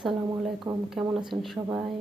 আসসালামু আলাইকুম, কেমন আছেন সবাই?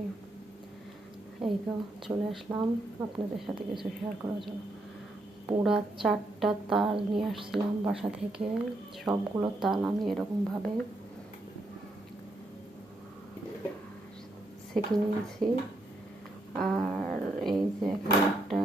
এই তো চলে আসলাম আপনাদের সাথে কিছু শেয়ার করার জন্য। পুরা চারটা তাল নিয়ে আসছিলাম বাসা থেকে, সবগুলো তাল আমি এরকমভাবে সেঁকে নিয়েছি। আর এই যে এখানে একটা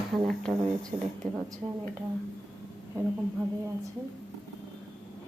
এখানে একটা রয়েছে, দেখতে পাচ্ছেন, এটা এরকমভাবেই আছে।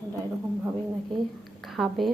এটা এরকমভাবেই নাকি খাবে।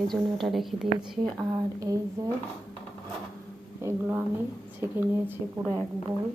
এই জন্য এটা রেখে দিয়েছি। আর এই যে এগুলো আমি ছেঁকে নিয়েছি পুরো এক বই।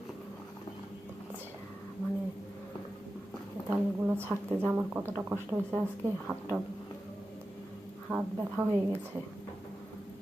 মানে তালগুলো ছাকতে যে আমার কতটা কষ্ট হয়েছে আজকে, হাতটা, হাত ব্যথা হয়ে গেছে।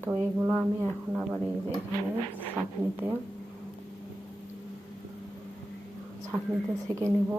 তো এগুলো আমি এখন আবার এই যে এখানে ছাঁকনিতে ছাঁকনিতে ছেঁকে নেব।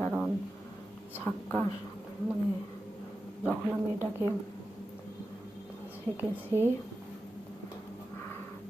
কারণ ছাক্কা মানে যখন আমি এটাকে ছেঁকেছি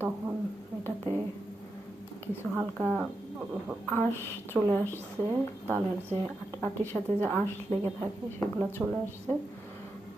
তখন এটাতে কিছু হালকা আঁশ চলে আসছে, তালের যে আটির সাথে যে আঁশ লেগে থাকে সেগুলো চলে আসছে।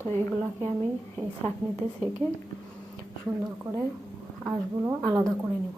তো এগুলাকে আমি এই ছাঁকনিতে ছেঁকে সুন্দর করে আঁশগুলো আলাদা করে নিব।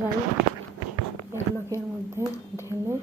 যাই এগুলোকে এর মধ্যে ঢেলে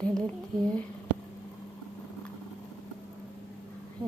ঢেলে দিয়ে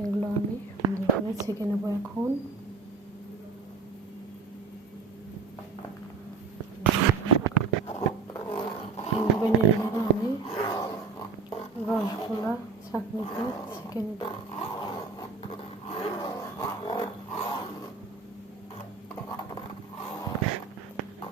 এগুলো আমি সুন্দর করে ছেঁকে নেব এখন। আমি রসগোল্লা চাটনিতে ছেঁকে নেব।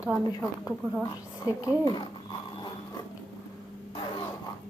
তো আমি সবটুকু রস ছেঁকে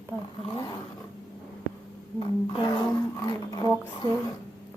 তারপরে গরম বক্সে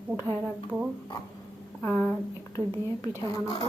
উঠায় রাখব আর একটু দিয়ে পিঠা বানাবো।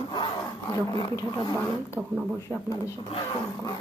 যখন পিঠাটা বানাই তখন অবশ্যই আপনাদের সাথে শেয়ার করব।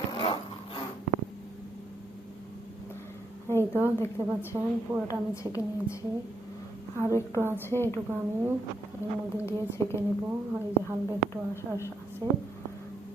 এই তো দেখতে পাচ্ছেন, পুরোটা আমি ছেঁকে নিয়েছি। আরও একটু আছে, এটুকু আমি এর মধ্যে দিয়ে ছেঁকে নেব। এই যে হালকা একটু আশ আশ, আছে।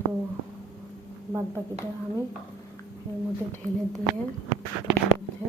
তো বাদ বাকিটা আমি এর মধ্যে ঢেলে দিয়ে মধ্যে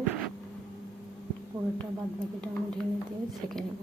পুরোটা বাদ বাকিটা আমি ঢেলে দিয়ে ছেঁকে নেব।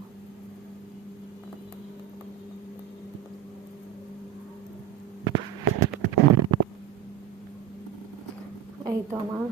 এই তো আমার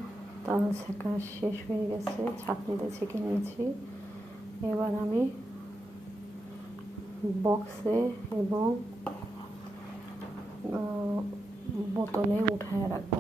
তাল ছেঁকা শেষ হয়ে গেছে, ছাঁকনিতে ছেঁকে নিয়েছি। এবার আমি বক্সে এবং বোতলে উঠায় রাখব।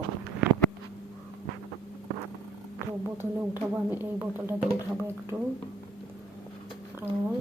বোতলে উঠাবো, আমি এই বোতলটাতে উঠাবো একটু। আর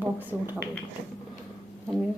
বক্সে উঠাবো আমি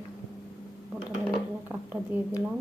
বোতলের এখানে কাপটা দিয়ে দিলাম।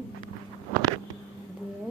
দিয়ে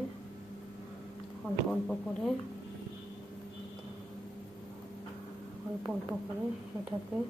অল্প অল্প করে, অল্প অল্প করে এটাতে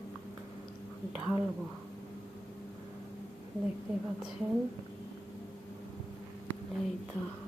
ঢালবো। দেখতে পাচ্ছেন? এই তো।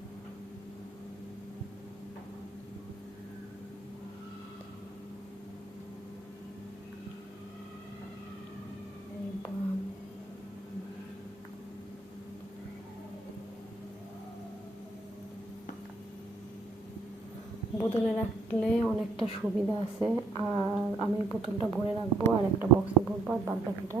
বোতলে রাখলে অনেকটা সুবিধা আছে। আর আমি বোতলটা ভরে রাখব আর একটা বক্সে ভরবো আর বাদ বাকিটা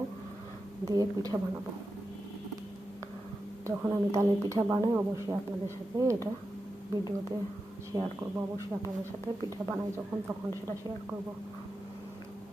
দিয়ে পিঠা বানাবো। যখন আমি তালের পিঠা বানাই, অবশ্যই আপনাদের সাথে এটা ভিডিওতে শেয়ার করব। অবশ্যই আপনাদের সাথে পিঠা বানাই যখন তখন সেটা শেয়ার করব।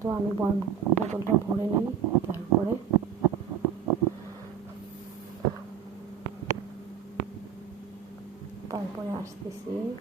তো আমি বোতলটা ভরে নিই, তারপরে তারপরে আসতেছি।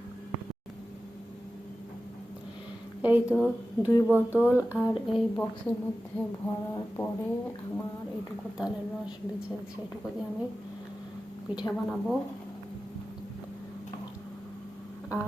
এই তো দুই বোতল আর এই বক্সের মধ্যে ভরার পরে আমার এইটুকু তালের রস বেঁচে আছে, এটুকু দিয়ে আমি পিঠা বানাবো।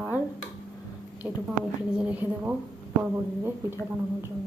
আর এটুকু আমি ফ্রিজে রেখে দেবো পরবর্তীতে পিঠা বানানোর জন্য।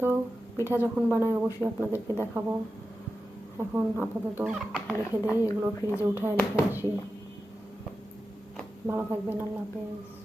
তো পিঠা যখন বানাই অবশ্যই আপনাদেরকে দেখাবো। এখন আপাতত রেখে দিই, এগুলো ফ্রিজে উঠায় রেখে আসি। ভালো থাকবেন, আল্লাহ হাফেজ।